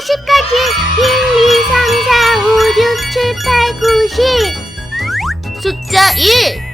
10까지 1, 2, 3, 4, 5, 6, 7, 8, 9, 10 숫자 1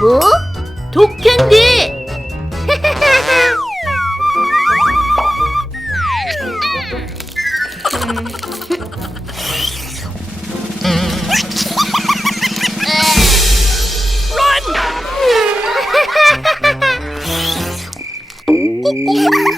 뭐? 독캔디. 숫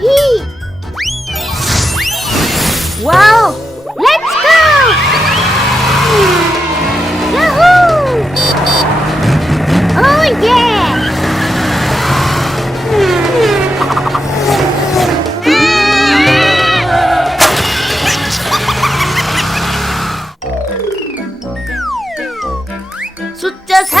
숫자 3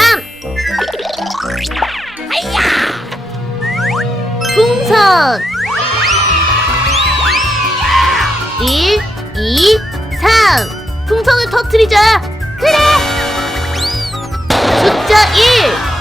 풍선. 1 2 3 풍선을 터트리자. 그래! 숫자 1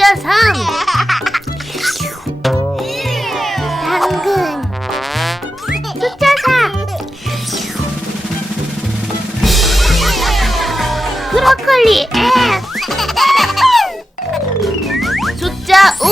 숫자 3 당근. 숫자 4 브로콜리. 앱 숫자 5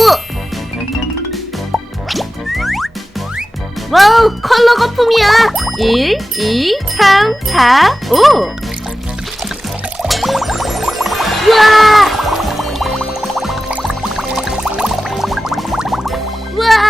와우 컬러 거품이야. 1 2 3 4 5 우와 와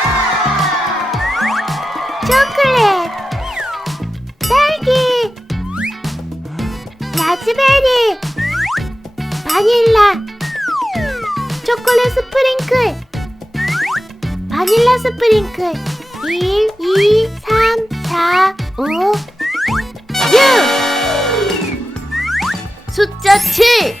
숫자 7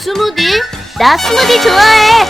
스무디 나 스무디 좋아해.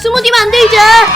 스무디 만들자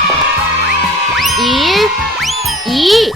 1 2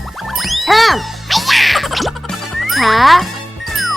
3 4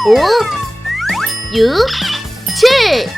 5 6 7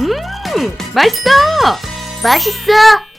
음 맛있어. 맛있어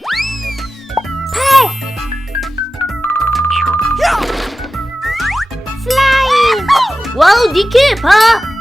와우 니키 봐!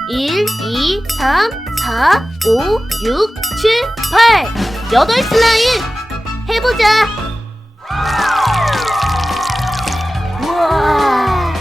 1, 2, 3, 4, 5, 6, 7, 8 여덟 슬라임. 해보자. 우와.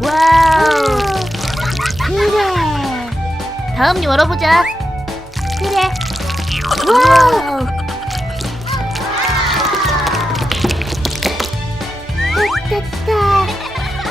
와우. 그래. 다음 열어보자. 그래. 와우 따따따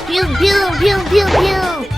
뿅뿅뿅뿅뿅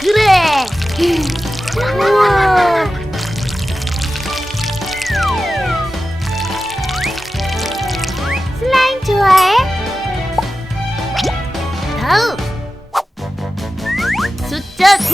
그래 우와 슬라임 좋아해? 다음 숫자 9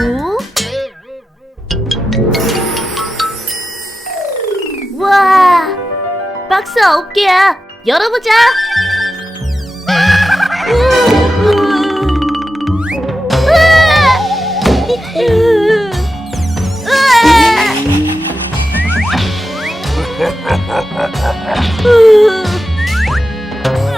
뭐? 박스 9개야 열어보자.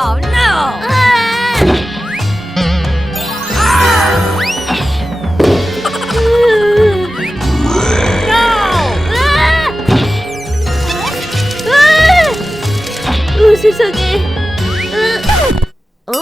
Oh no! 세상에. 어?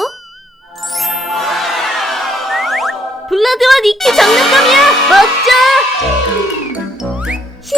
블라드와 니키 장난감이야. 멋져. 시!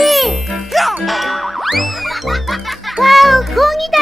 와우, 공이다!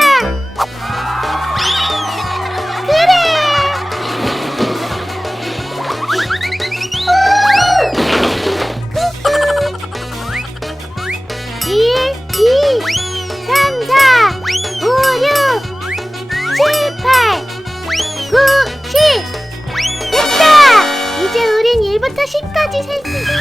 1부터 10까지 셀수 있어.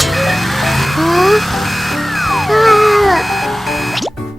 어? 아,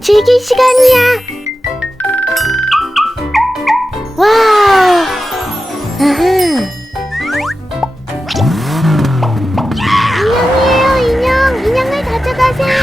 즐길 시간이야. 와우. 아하. 인형이에요, 인형. 인형을 가져가세요.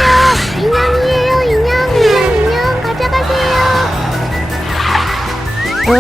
인형이에요, 인형. 인형, 인형 가져가세요. 어?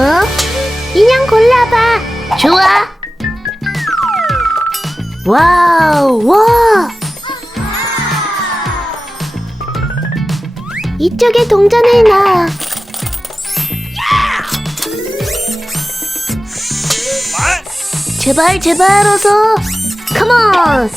인형 골라봐. 와우, 와. 이쪽에 동전을 넣어. 제발 제발 어서. 컴온.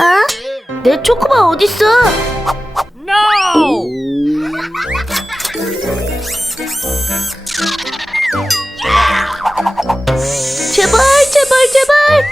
아? 내 초코바 어딨어? 제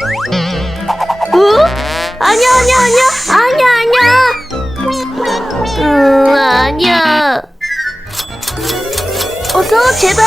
어? 아니야 아니야 아니야 아니야 아니야. 음 아니야. 어서 제발.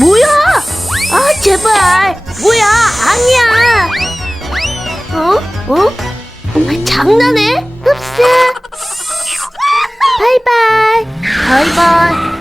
뭐야? 아 제발. 뭐야? 아니야. 어? 어? 아, 장난해? 흡스. 바이바이. 바이바이.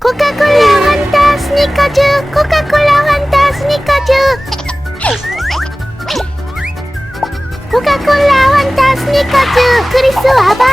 코카콜라 환타 스니커즈. 코카콜라 환타 스니커즈. 코카콜라 환타 스니커즈. 크리스 와봐.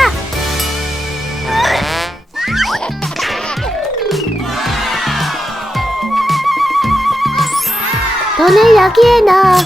돈을 여기에 넣어. 아,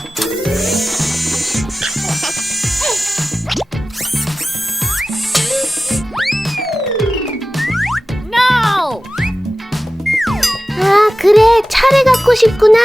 싶구나.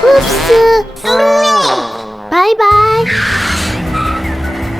흡스. 바이바이.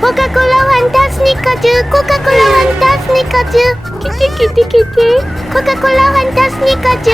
코카콜라 환타 스니커즈. 코카콜라 환타 스니커즈. 키티 키티 키티. 코카콜라 환타 스니커즈.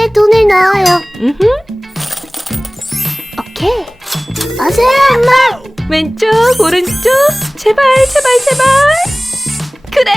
여기에 돈을 넣어요. 음. 오케이. 어서요, 엄마. 왼쪽, 오른쪽. 제발, 제발, 제발. 그래.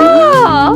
아.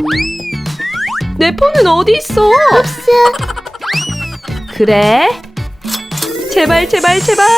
내 폰은 어디 있어? 흡스. 그래. 제발, 제발, 제발.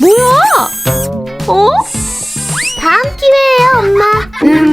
뭐야? 어? 다음 기회에요, 엄마. 음.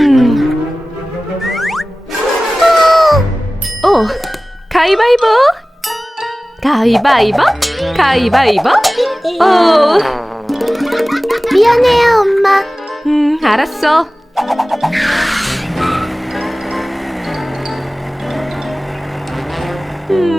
가위바위보. 가위바위보. 가위바위보. 어, 미안해요, 엄마. 음, 알았어. 음.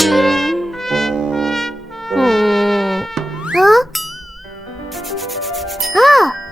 음. 어? 아!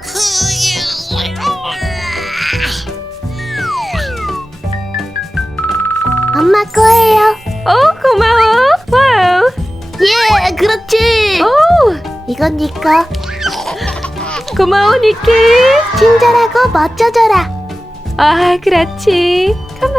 이건 네 거. 고마워 니키 친절하고 멋져져라. 아 그렇지 컴온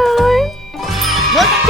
멋져!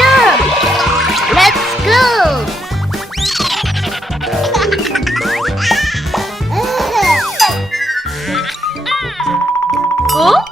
렛츠 고! 어?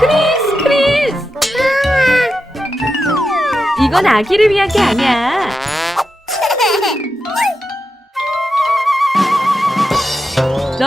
크리스 크리스 아. 이건 아기를 위한 게 아니야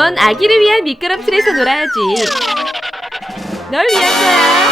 넌 아기를 위한 미끄럼틀에서 놀아야지. 널 위한 거야.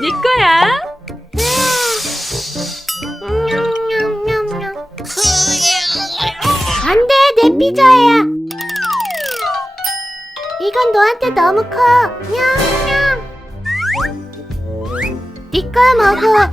네 거야. 안돼 내 피자야 이건 너한테 너무 커 냠냠 네거 먹어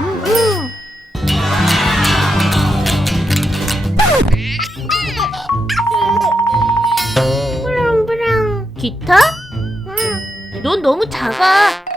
음, 음. 기타? 음. 넌 너무 작아.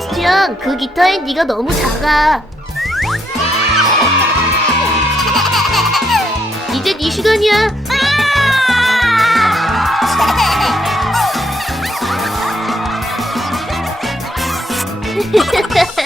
크리스티안, 그 기타엔 네가 너무 작아. 이제 네 시간이야.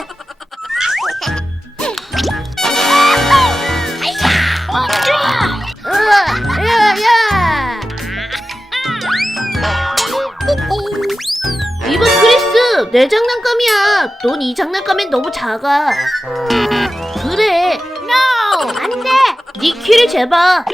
내 장난감이야. 넌 이 장난감엔 너무 작아. 그래. No! 안 돼! 네 키를 재봐.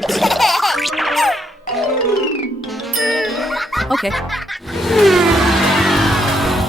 오케이.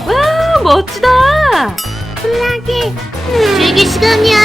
와, 멋지다. 플라기 즐길 시간이야.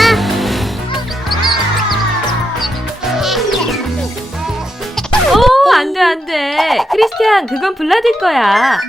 오, 안 돼, 안 돼. 크리스티안, 그건 블라딜 거야.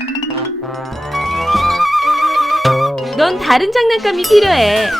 넌 다른 장난감이 필요해.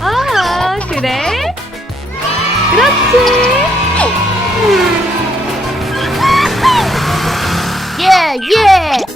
아, 그래? 그렇지. 예, 예.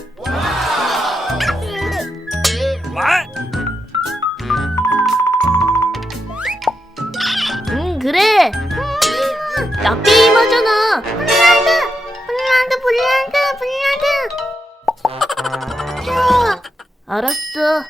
알았어.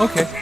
오케이.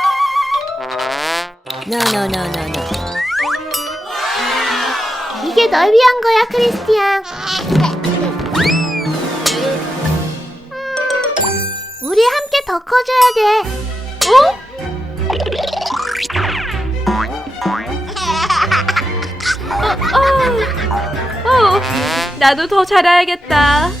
나도 더 잘해야겠다.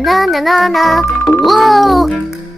나나나나나. 와우.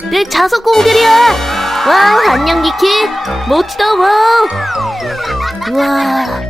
내 자석 공들이야. 와우, 안녕, 니키. 멋지다, 와우. 와.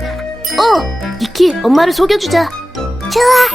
어, 니키, 엄마를 속여주자. 좋아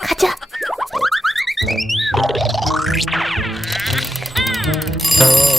가자.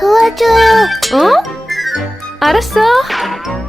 도와줘요. 어? 알았어.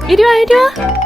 이리 와, 이리 와.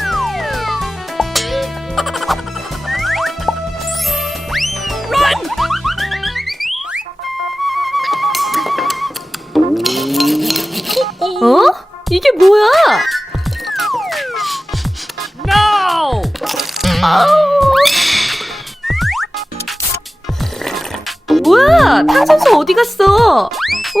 뭐야? 탄산수 어디 갔어? 오.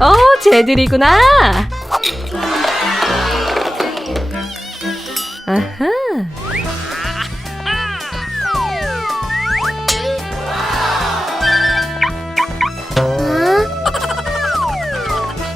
어, 쟤들이구나. 아하. 어?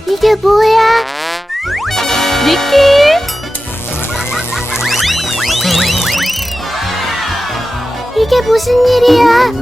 이게 뭐야? 이게 무슨 일이야?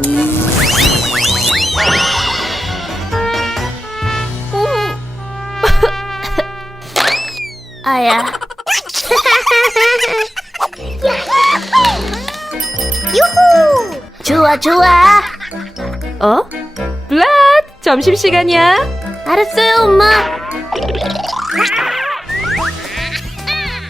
아야. 유후! 좋아, 좋아. 어? 블랏, 점심시간이야. 알았어요, 엄마.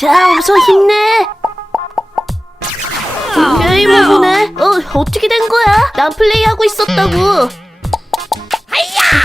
자, 어서 힘내. 게임을 보네. 어, 어떻게 된 거야? 난 플레이하고 있었다고.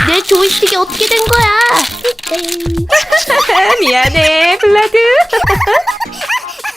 내 조이스틱이 어떻게 된 거야? 미안해, 블라드.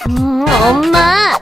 음, 엄마.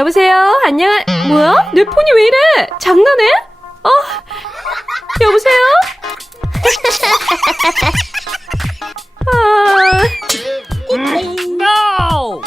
여보세요? 안녕, 뭐야? 내 폰이 왜 이래? 장난해? 어? 여보세요? 아, No!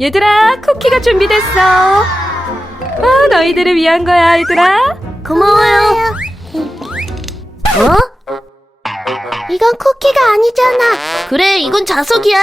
얘들아, 쿠키가 준비됐어. 아, 너희들을 위한 거야, 얘들아. 고마워요. 어? 그래, 이건 자석이야.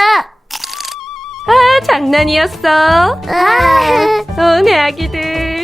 아, 장난이었어. 아, 어, 내 아기들.